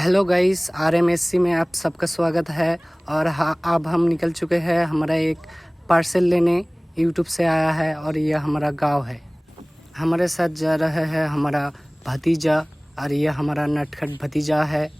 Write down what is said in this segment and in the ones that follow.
Hello guys R M S C में आप सबका स्वागत है और हाँ अब हम निकल चुके हैं हमारा एक पार्सल लेने यूट्यूब से आया है और यह हमारा गाँव है। हमारे साथ जा रहा है हमारा भतीजा और यह हमारा नटखट भतीजा है।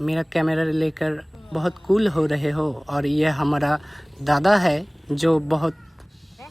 मेरा कैमरा लेकर बहुत कूल हो रहे हो और यह हमारा दादा है जो बहुत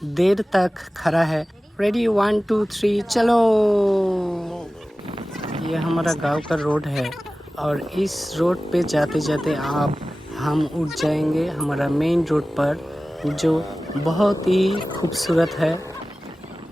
देर तक खड़ा है। रेडी वन टू थ्री चलो। ये हमारा गाँव का रोड है। और इस रोड पे जाते जाते आप, हम उठ जाएँगे हमारा मेन रोड पर, जो बहुत ही खूबसूरत है।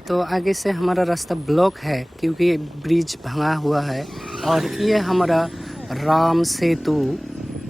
तो आगे से हमारा रास्ता ब्लॉक है, क्योंकि ब्रिज भंगा हुआ है। और ये हमारा राम सेतु,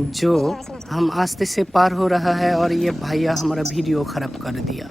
जो हम आस्ते से पार हो रहा है और ये भैया हमारा वीडियो ख़राब कर दिया।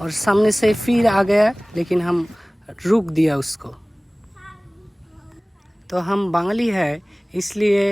और सामने से फिर आ गया, लेकिन हम रुक दिया उसको। তো हम बांग्ली है, इसलिए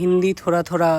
হিন্দি থোড়া থোড়া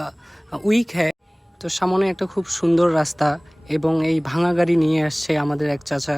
উইক হ্যাঁ তো সামনে একটা খুব সুন্দর রাস্তা এবং এই ভাঙা গাড়ি নিয়ে আসছে আমাদের এক চাচা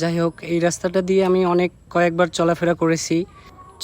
যাই হোক এই রাস্তাটা দিয়ে আমি অনেক কয়েকবার চলাফেরা করেছি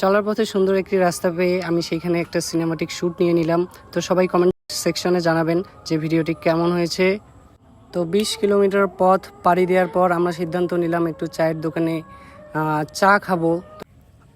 চলার পথে সুন্দর একটি রাস্তা পেয়ে আমি সেইখানে একটা সিনেমাটিক শ্যুট নিয়ে নিলাম তো সবাই কমেন্ট সেকশনে জানাবেন যে ভিডিওটি কেমন হয়েছে। তো বিশ কিলোমিটার পথ পাড়ি দেওয়ার পর আমরা সিদ্ধান্ত নিলাম, একটু চায়ের দোকানে চা খাব।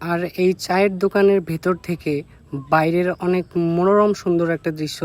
আর এই চায়ের দোকানের ভেতর থেকে বাইরের অনেক মনোরম সুন্দর একটা দৃশ্য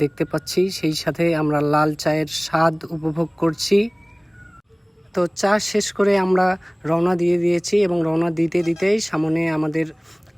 দেখতে পাচ্ছি। সেই সাথে আমরা লাল চায়ের স্বাদ উপভোগ করছি। তো চা শেষ করে আমরা রওনা দিয়ে দিয়েছি এবং রওনা দিতে দিতেই সামনে আমাদের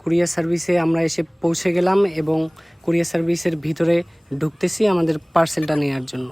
কুরিয়ার সার্ভিসে আমরা এসে পৌঁছে গেলাম এবং কুরিয়ার সার্ভিসের ভিতরে ঢুকতেছি আমাদের পার্সেলটা নেওয়ার জন্য।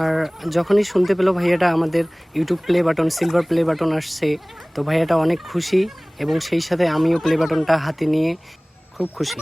আর যখনই শুনতে পেল ভাইয়াটা আমাদের YouTube play button silver play button আসছে, তো ভাইয়াটা অনেক খুশি। এবং সেই সাথে আমিও প্লে বাটনটা হাতে নিয়ে খুব খুশি।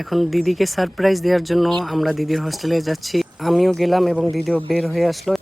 এখন দিদিকে সারপ্রাইজ দেওয়ার জন্য আমরা দিদির হোস্টেলে যাচ্ছি। আমিও গেলাম এবং দিদিও বের হয়ে আসলো।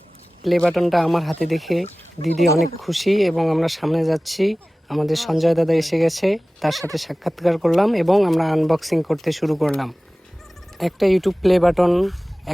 প্লে বাটনটা আমার হাতে দেখে দিদি অনেক খুশি এবং আমরা সামনে যাচ্ছি। আমাদের সঞ্জয় দাদা এসে গেছে, তার সাথে সাক্ষাৎকার করলাম এবং আমরা আনবক্সিং করতে শুরু করলাম। একটা ইউটিউব প্লে বাটন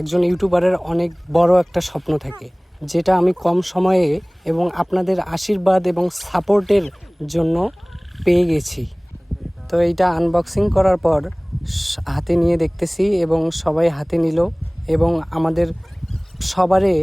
একজন ইউটিউবারের অনেক বড় একটা স্বপ্ন থাকে, যেটা আমি কম সময়ে এবং আপনাদের আশীর্বাদ এবং সাপোর্টের জন্য পেয়ে গেছি। তো এইটা আনবক্সিং করার পর হাতে নিয়ে দেখতেছি এবং সবাই হাতে নিল এবং আমাদের সবারে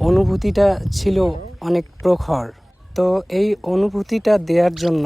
অনুভূতিটা ছিল অনেক প্রখর। তো এই অনুভূতিটা দেওয়ার জন্য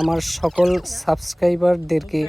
আমার সকল সাবস্ক্রাইবারদেরকে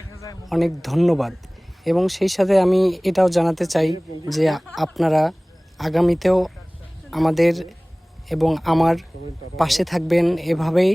অনেক ধন্যবাদ এবং সেই সাথে আমি এটাও জানাতে চাই যে আপনারা আগামীতেও আমাদের এবং আমার পাশে থাকবেন এভাবেই।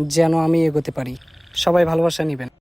যেন আমি এগোতে পারি। সবাই ভালোবাসা নেবেন।